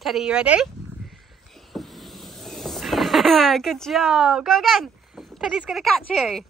Teddy, you ready? Good job. Go again. Teddy's going to catch you.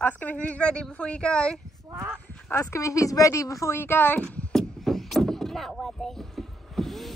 Ask him if he's ready before you go. What? Ask him if he's ready before you go. I'm not ready.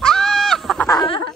Ah!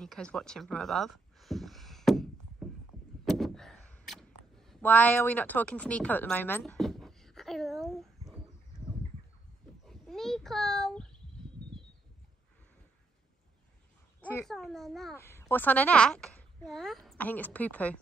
Niko's watching from above. Why are we not talking to Niko at the moment? I don't know. Niko. Do you- What's on the neck? What's on her neck? Yeah? I think it's poo poo.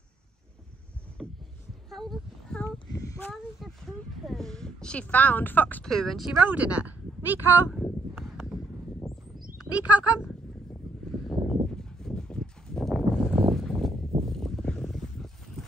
How, how, where is the poo poo? She found fox poo and she rolled in it. Niko! Niko, come!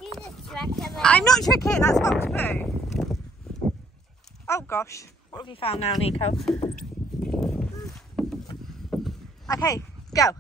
You just recommend. I'm not tricking, that's fox poo. Oh gosh, what have you found now, Niko? Okay, go.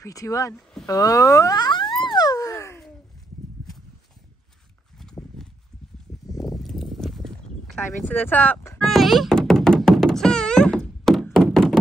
Three, two, one. Oh! Climbing to the top. Three, two,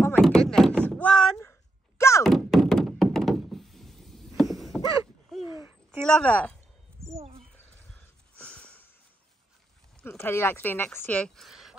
oh my goodness, one, go! Do you love it? Yeah. Teddy likes being next to you. Do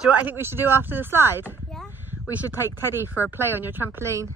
you know what I think we should do after the slide? Yeah? We should take Teddy for a play on your trampoline.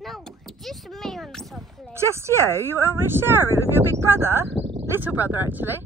No, just me on something. Just you? You want to share it with your big brother? Little brother, actually.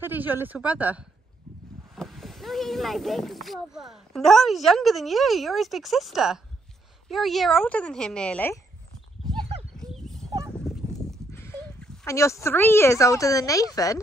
Teddy's your little brother. No, he's my big brother. No, he's younger than you. You're his big sister. You're a year older than him, nearly. And you're three years older than Nathan.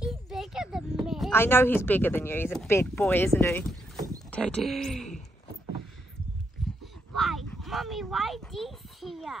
He's bigger than me. I know he's bigger than you. He's a big boy, isn't he? Teddy. Why? Mommy, why these here?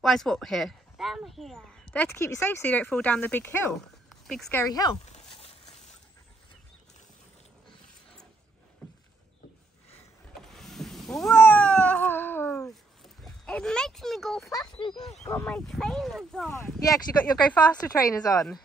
Why's what here? Them here. There to keep you safe so you don't fall down the big hill. Big scary hill. Whoa! It makes me go faster. Got my trainers on. Yeah, because you got your Go Faster trainers. On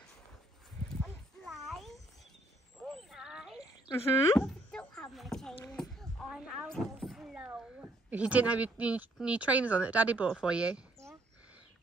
Oh, nice. hmm But I have my trainers on. I'll go slow. You didn't have your new, new trainers on that Daddy bought for you. Yeah.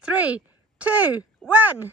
Three, two, one.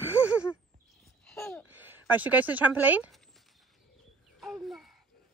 Right, should we go to the trampoline? and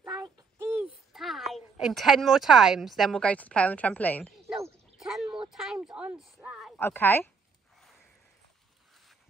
like these times. In 10 more times, then we'll go to the play on the trampoline. No, ten more times on the slide. Okay.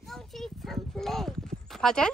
Go to trampoline. Pardon?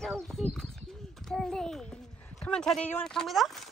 Go to trampoline. Come on, Teddy, you want to come with us?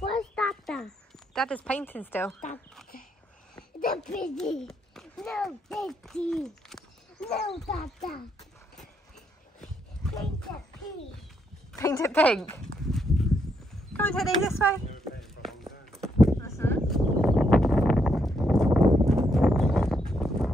Where's Tata? Dad is painting still. The pretty. No, pretty. No, Tata. Paint the pink. Paint it pink. Come on, Teddy, this way. Mhm.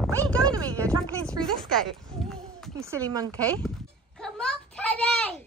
Where are you going, Amelia? Trampoline's through this gate. You silly monkey. Come on, Teddy.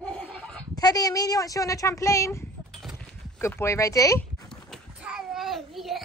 Teddy, Amelia wants you on a trampoline. Good boy, ready? Teddy.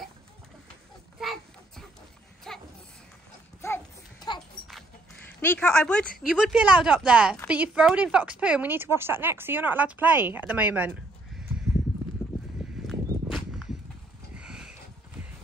Niko, I would, you would be allowed up there, but you've rolled in fox poo and we need to wash that next, so you're not allowed to play at the moment.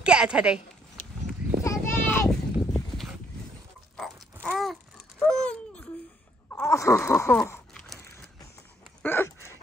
Get her, Teddy. Teddy. Uh,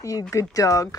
You good dog.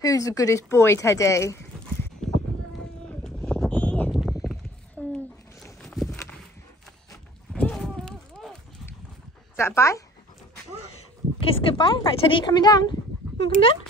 Who's the goodest boy, Teddy? Is that bye? Kiss goodbye. Right, Teddy, coming down? You come down?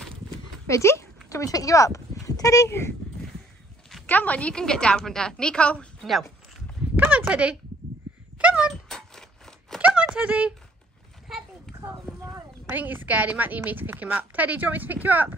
Ready? Do we pick you up? Teddy. Come on, you can get down from there. Niko, no. Come on, Teddy. Come on. Come on, Teddy. Teddy, come on. I think he's scared. He might need me to pick him up. Teddy, do you want me to pick you up? Do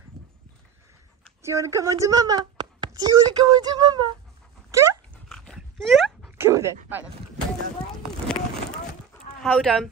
you want to come on to Mama? Do you want to come on to Mama? Yeah? Yeah? Come on then. Right then. Hold on.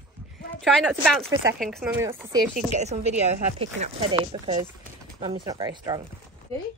Try not to bounce for a second because Mummy wants to see if she can get this on video of her picking up Teddy because Mummy's not very strong. Ready?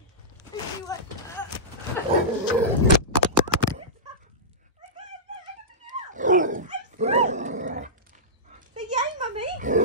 Say yay, mummy. Yay,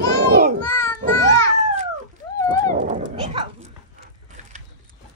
Mama! Here come.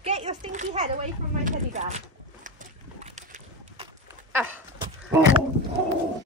Get your stinky head away from my teddy bear. Ah.